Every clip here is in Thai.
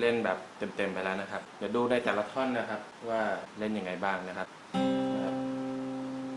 เล่นแบบเต็มๆไปแล้วนะครับ เดี๋ยวดูในแต่ละท่อนนะครับ ว่าเล่นยังไงบ้างนะครับ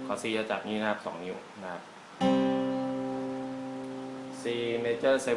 คอร์ด C จะจับนี้นะครับ 2 นิ้วนะครับ C major 7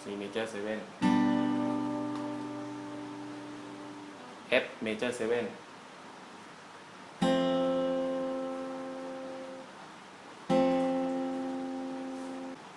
C major 7 F major 7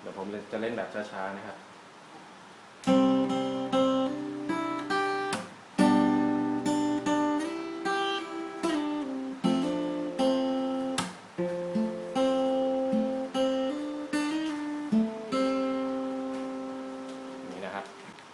เดี๋ยวผมจะเล่นแบบช้าๆนะครับ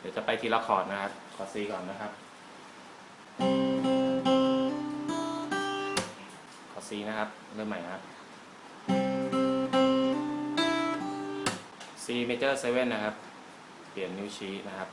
ดี๋ยวจะไปทีละคอร์ดนะครับคอร์ด C ก่อนนะครับคอร์ด C นะครับ เริ่มใหม่นะครับ C major 7นะครับ เปลี่ยนนิ้วชี้นะครับ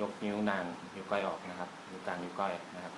ยกนิ้วนางนิ้วก้อยออกนะครับ นิ้วกลางนิ้วก้อยนะครับ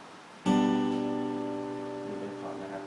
นี่เป็นคอร์ดนะครับ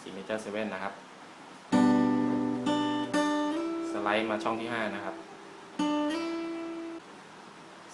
C major 7นะครับ ไลด์มาช่องที่ 5 นะครับ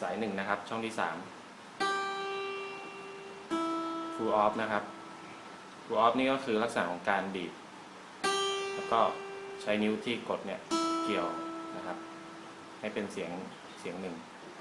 สาย 1 นะครับ ช่องที่ 3 full off นะครับ full off นี่ก็คือลักษณะของการดีด แล้วก็ใช้นิ้วที่กดเนี่ย เกี่ยวนะครับ ให้เป็นเสียงเสียงหนึ่ง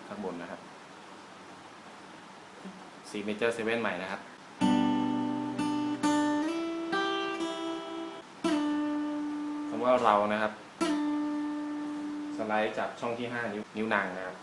ข้างบนนะครับ C major 7 ใหม่นะครับคำว่าเรานะครับ สไลด์จากช่องที่ 5 นิ้วนิ้วนางนะครับ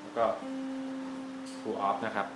แล้วก็ full off นะครับ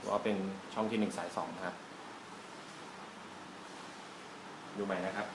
full off เป็นช่องที่ 1 สาย 2 นะครับ ดูใหม่นะครับ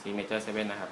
C major 7นะครับ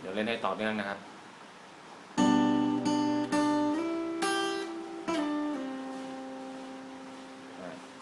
เดี๋ยวเล่นให้ต่อเนื่องนะครับ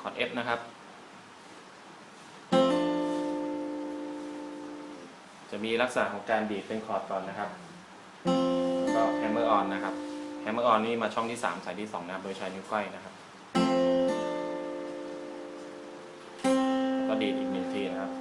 คอร์ด F นะครับ จะมีลักษณะของการดีดเป็นคอร์ดก่อนนะครับ แล้วก็ hammer on นะครับ hammer on นี่มาช่องที่ 3 สายที่ 2 นะครับ โดยใช้นิ้วก้อยนะครับ ก็ดีดอีกหนึ่งทีนะครับ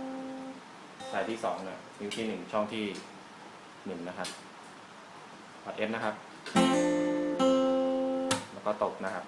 สายที่2เนี่ยนิ้วที่ 1 ช่องที่ 1 นะครับคอร์ด F นะครับ แล้วก็ตบนะครับ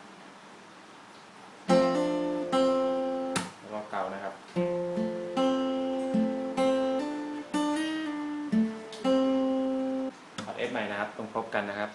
กันนะครับ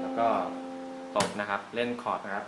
แล้วก็ตบนะครับ เล่นคอร์ดนะครับ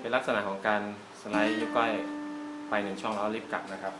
เป็นลักษณะของการสไลด์นิ้วก้อยไปหนึ่งช่องแล้วรีบกลับนะครับ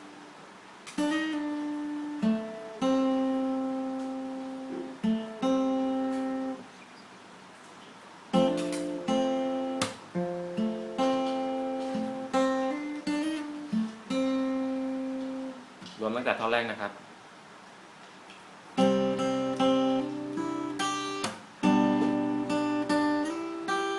วมตั้งแต่ท่อนแรกนะครับ